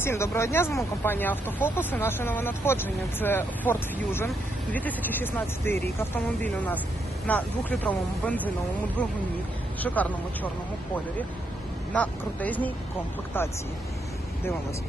Всім доброго дня, з вами компанія Автофокус і наше нове надходження. Це Ford Fusion 2016 рік. Автомобіль у нас на 2-літровому бензиновому двигуні, шикарному чорному кольорі, на крутезній комплектації. Дивимось.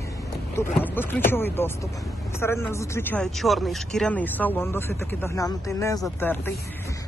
Тут у нас безключовий доступ. Всередині нас зустрічає чорний шкіряний салон, досить таки доглянутий, не затертий.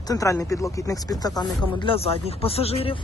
Центральний підлокітник з підстаканниками для задніх пасажирів.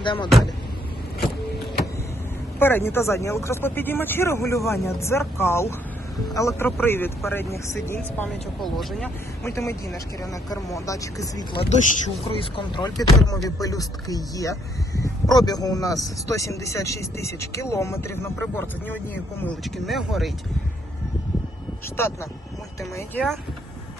Йдемо далі. Передні та задні електросклопідіймачі, регулювання дзеркал, електропривід передніх сидінь з пам'яттю положення, мультимедійне шкіряне кермо, датчики світла, дощу, круїз-контроль, підфірмові пелюстки є. Пробігу у нас 176 тисяч кілометрів. На приборці ні однієї помилочки не горить. Штатна мультимедіа.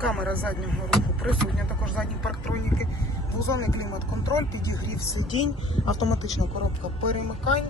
Камера заднього руху присутня, також задні парктроніки, двозонний клімат-контроль, підігрів сидінь, автоматична коробка перемикань.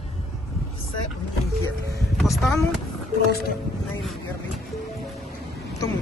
Все в ній є. По стану просто неймовірний. Тому,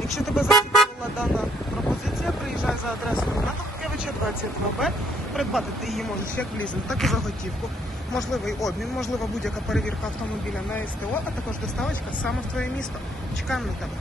якщо тебе зацікавила дана пропозиція, приїжджай за адресою на Топкевича 22Б. Придбати ти її можеш як в лізинг, так і за готівку. Можливий обмін, можлива будь-яка перевірка автомобіля на СТО, а також доставочка саме в твоє місто. Чекаємо на тебе.